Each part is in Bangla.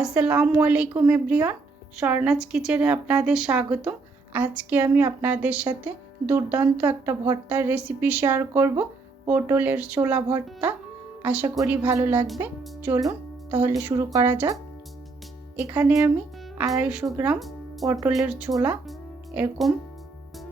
আসসালামু আলাইকুম এভরিওয়ান, স্বর্ণাজ কিচেনে আপনাদের স্বাগত আজকে আমি আপনাদের সাথে দুর্দান্ত একটা ভর্তার রেসিপি শেয়ার করব, পটলের ছোলা ভর্তা। আশা করি ভালো লাগবে। চলুন তাহলে শুরু করা যাক। এখানে আমি আড়াইশো গ্রাম পটলের ছোলা এরকম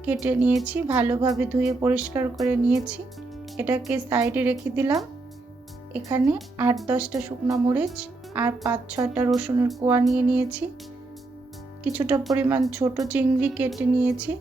কেটে নিয়েছি, ভালোভাবে ধুয়ে পরিষ্কার করে নিয়েছি। এটাকে সাইডে রেখে দিলাম। এখানে আট দশটা শুকনো মরিচ আর পাঁচ ছয়টা রসুনের কোয়া নিয়ে নিয়েছি। কিছুটা পরিমাণ ছোট চিংড়ি কেটে নিয়েছি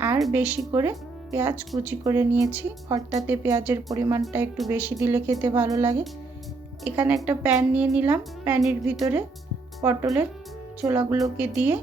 আর বেশি করে পেঁয়াজ কুচি করে নিয়েছি। ভর্তাতে পেঁয়াজের পরিমাণটা একটু বেশি দিলে খেতে ভালো লাগে। এখানে একটা প্যান নিয়ে নিলাম। প্যানের ভিতরে পটলের ছোলাগুলোকে দিয়ে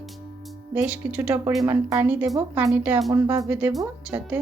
বেশ কিছুটা পরিমাণ পানি দেব। পানিটা এমনভাবে দেব যাতে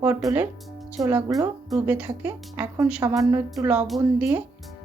পটলের ছোলাগুলো ডুবে থাকে। এখন সামান্য একটু লবণ দিয়ে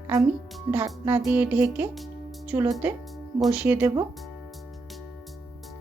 আমি ঢাকনা দিয়ে ঢেকে চুলোতে বসিয়ে দেব।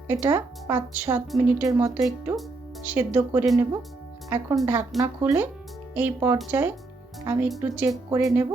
এটা পাঁচ সাত মিনিটের মতো একটু সেদ্ধ করে নেব। এখন ঢাকনা খুলে এই পর্যায়ে আমি একটু চেক করে নেব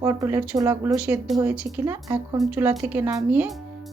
পটলের ছোলাগুলো সেদ্ধ হয়েছে কিনা। এখন চুলা থেকে নামিয়ে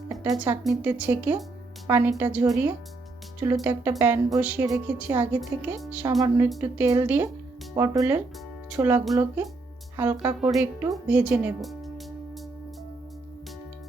একটা ছাকনিতে ছেঁকে পানিটা ঝরিয়ে চুলোতে একটা প্যান বসিয়ে রেখেছি আগে থেকে। সামান্য একটু তেল দিয়ে পটলের ছোলাগুলোকে হালকা করে একটু ভেজে নেব।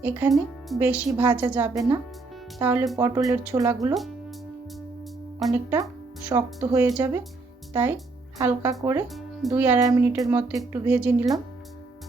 এখানে বেশি ভাজা যাবে না, তাহলে পটলের ছোলাগুলো অনেকটা শক্ত হয়ে যাবে, তাই হালকা করে দুই আড়াই মিনিটের মতো একটু ভেজে নিলাম।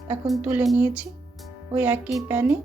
এখন তুলে নিয়েছি ওই একই প্যানে।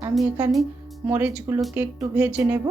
আমি এখানে মরিচগুলোকে একটু ভেজে নেব।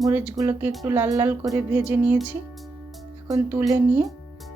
মরিচগুলোকে একটু লাল লাল করে ভেজে নিয়েছি। এখন তুলে নিয়ে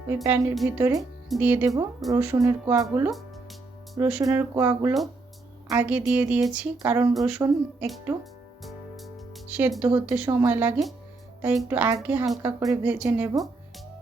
ওই প্যানের ভিতরে দিয়ে দেব রসুনের কোয়াগুলো। রসুনের কোয়াগুলো আগে দিয়ে দিয়েছি, কারণ রসুন একটু সেদ্ধ হতে সময় লাগে, তাই একটু আগে হালকা করে ভেজে নেব।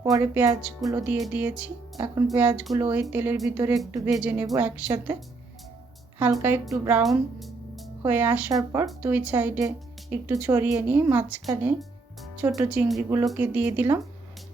পরে পেঁয়াজগুলো দিয়ে দিয়েছি। এখন পেঁয়াজগুলো ওই তেলের ভিতরে একটু ভেজে নেব একসাথে। হালকা একটু ব্রাউন হয়ে আসার পর দুই সাইডে একটু ছড়িয়ে নিয়ে মাঝখানে ছোট চিংড়িগুলোকে দিয়ে দিলাম।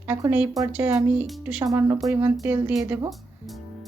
এখন এই পর্যায়ে আমি একটু সামান্য পরিমাণ তেল দিয়ে দেব।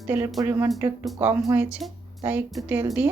তেলের পরিমাণটা একটু কম হয়েছে, তাই একটু তেল দিয়ে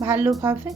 ভালোভাবে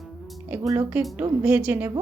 এগুলোকে একটু ভেজে নেব।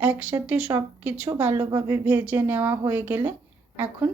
একসাথে সব কিছু ভালোভাবে ভেজে নেওয়া হয়ে গেলে এখন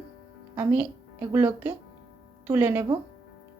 আমি এগুলোকে তুলে নেব।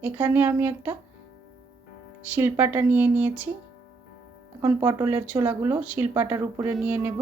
এখানে আমি একটা শিলপাটা নিয়ে নিয়েছি। এখন পটলের ছোলাগুলো শিলপাটার উপরে নিয়ে নেব।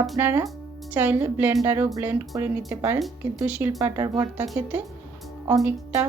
আপনারা চাইলে ব্লেন্ডারেও ব্লেন্ড করে নিতে পারেন, কিন্তু শিলপাটার ভর্তা খেতে অনেকটা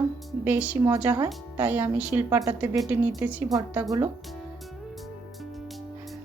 বেশি মজা হয়, তাই আমি শিলপাটাতে বেটে নিতেছি ভর্তাগুলো।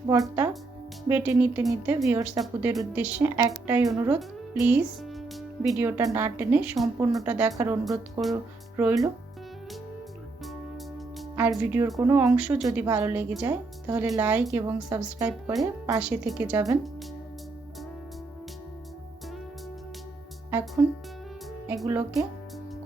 ভর্তা বেটে নিতে নিতে ভিওর্স আপুদের উদ্দেশ্যে একটাই অনুরোধ প্লিজ ভিডিওটা না টেনে সম্পূর্ণটা দেখার অনুরোধ রইল। আর ভিডিওর কোনো অংশ যদি ভালো লেগে যায়, তাহলে লাইক এবং সাবস্ক্রাইব করে পাশে থেকে যাবেন। এখন এগুলোকে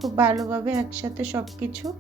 খুব ভালোভাবে একসাথে সব কিছু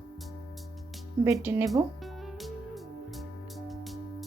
বেটে নেব।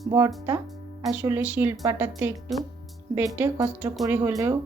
ভর্তা আসলে শিলপাটাতে একটু বেটে কষ্ট করে হলেও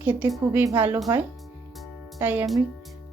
খেতে খুবই ভালো হয়। তাই আমি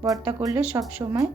ভর্তা করলে সব সময়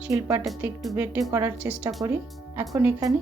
শিলপাটাতে একটু বেটে করার চেষ্টা করি। এখন এখানে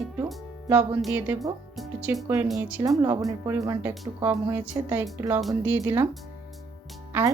একটু লবণ দিয়ে দেব। একটু চেক করে নিয়েছিলাম। লবণের পরিমাণটা একটু কম হয়েছে, তাই একটু লবণ দিয়ে দিলাম। আর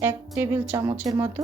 এক টেবিল চামচের মতো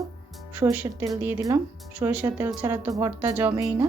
সরষের তেল দিয়ে দিলাম। সরষের তেল ছাড়া তো ভর্তা জমেই না।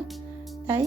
তাই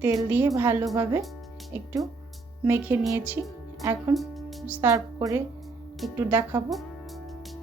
তেল দিয়ে ভালোভাবে একটু মেখে নিয়েছি। এখন সার্ভ করে একটু দেখাবো।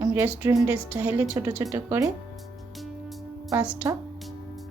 আমি রেস্টুরেন্টের স্টাইলে ছোট ছোট করে পাঁচটা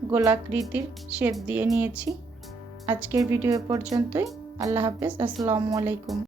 গোলাকৃতির শেপ দিয়ে নিয়েছি। আজকের ভিডিও পর্যন্তই। আল্লাহ হাফেজ। আসসালামু আলাইকুম।